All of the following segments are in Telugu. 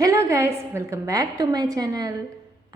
Hello guys welcome back to my channel.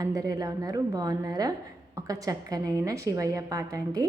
అందరు ఎలా ఉన్నారు? బాగున్నారా? ఒక చక్కనైన శివయ్య పాట అండి.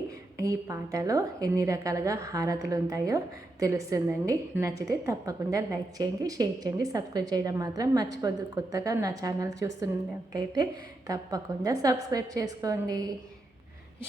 ఈ పాటలో ఎన్ని రకాలుగా హారతులు ఉంటాయో తెలుస్తుందండి. నచ్చితే తప్పకుండా లైక్ చేయండి షేర్ చేయండి సబ్స్క్రైబ్ చేయడం మాత్రం మర్చిపోద్దు. కొత్తగా నా ఛానల్ చూస్తున్నట్లయితే తప్పకుండా సబ్స్క్రైబ్ చేసుకోండి.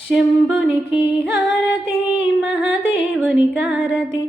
శంభునికి హారతి మహాదేవుని హారతి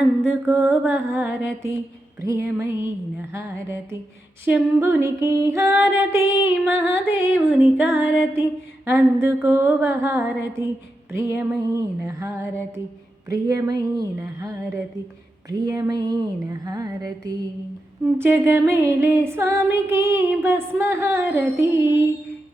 అందుకో హారతి ప్రియమైన హారతి. శంభునికి హారతి మహాదేవుని హారతి అందుకోవ హారతి. ప్రియమైన హారతి ప్రియమైన హారతి ప్రియమైన హారతి. జగమేలే స్వామికి భస్మహారతి.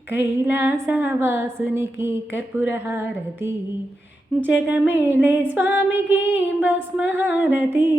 కైలాసవాసునికి కర్పూరహారతి. జగమేలే స్వామికి భస్మహారతి.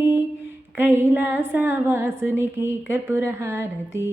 కైలాసవాసునికి కర్పూరహారతి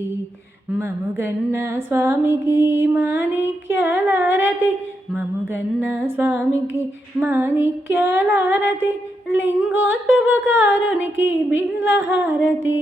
మముగన్న స్వామికి మాణిక్యాలారతి మముగన్న స్వామికి మాణిక్యాలారతి లింగోద్భవకారునికి బిల్వహారతి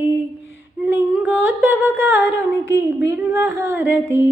లింగోద్భవకారునికి బిల్వహారతి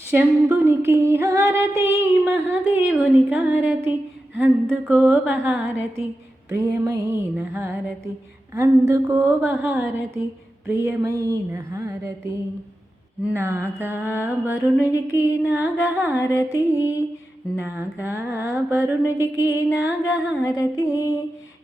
శంభునికి హారతి మహాదేవునికి హారతి అందుకోవహారతి ప్రియమైన హారతి అందుకోవ హారతి ప్రియమైన హారతి. నాగాభరుణుడికి నాగహారతి నాగాభరుణుడికి నాగహారతి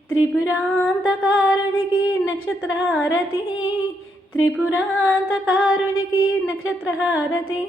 త్రిపురాంతకారుడికి నక్షత్రహారతి త్రిపురాంతకారుడికి నక్షత్రహారతి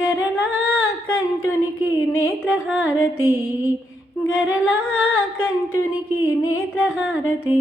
గరళా కంఠునికి నేత్రహారతి. గరలా కంఠునికి నేత్రహారతి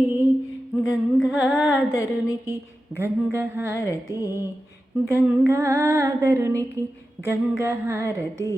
గంగాధరునికి గంగహారతి గంగాధరునికి గంగహారతి.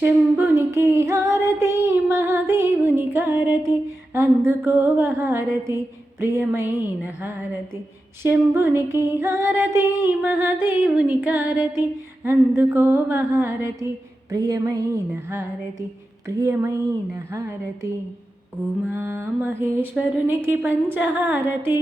శంభునికి హారతి మహాదేవుని హారతి అందుకోవ హారతి ప్రియమైన హారతి. శంభునికి హారతి మహాదేవుని హారతి అందుకోవ హారతి ప్రియమైన హారతి. ప్రియమైన హారతి. ఉమా మహేశ్వరునికి పంచహారతి.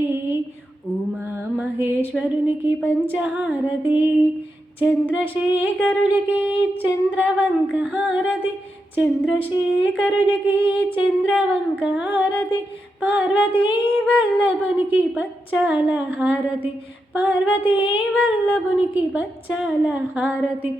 ఉమా మహేశ్వరునికి పంచహారతి. చంద్రశేఖరునికి చంద్రవంక హారతి. చంద్రశేఖరుడికి చంద్రవంకారతి పార్వతీ వల్లభునికి పచ్చాల హారతి పార్వతీ వల్లభునికి పచ్చాల హారతి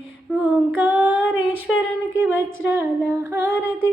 ఓంకారేశ్వరునికి వజ్రాల హారతి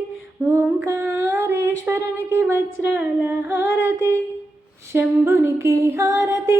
ఓంకారేశ్వరునికి వజ్రాల హారతి శంభునికి హారతి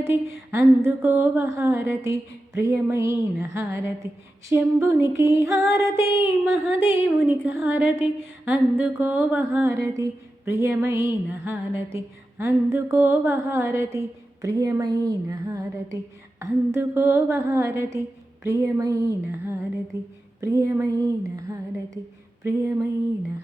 హారతి అందుకోవ హారతి ప్రియమైన హారతి. శంభునికి హారతి మహాదేవునికి హారతి అందుకోవ హారతి ప్రియమైన హారతి. అందుకోవ హారతి ప్రియమైన హారతి. అందుకోవ హారతి ప్రియమైన హారతి. ప్రియమైన హారతి ప్రియమైన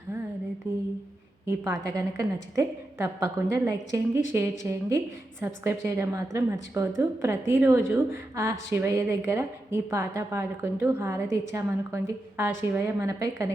హారతి. ఈ పాట కనుక నచ్చితే తప్పకుండా లైక్ చేయండి షేర్ చేయండి. సబ్స్క్రైబ్ చేయడం మాత్రం మర్చిపోవద్దు. ప్రతిరోజు ఆ శివయ్య దగ్గర ఈ పాట పాడుకుంటూ హారతి ఇచ్చామనుకోండి ఆ శివయ్య మనపై కన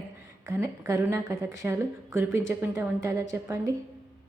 కన కరుణా కటాక్షాలు కురిపించకుండా ఉంటారా చెప్పండి.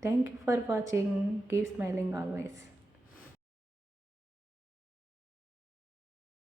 Thank you for watching keep smiling always